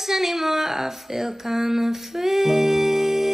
place anymore. I feel kinda free.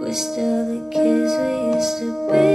We're still the kids we used to be.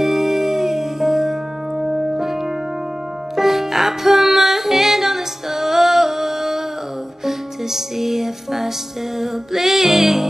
I put my hand on the stove to see if I still bleed.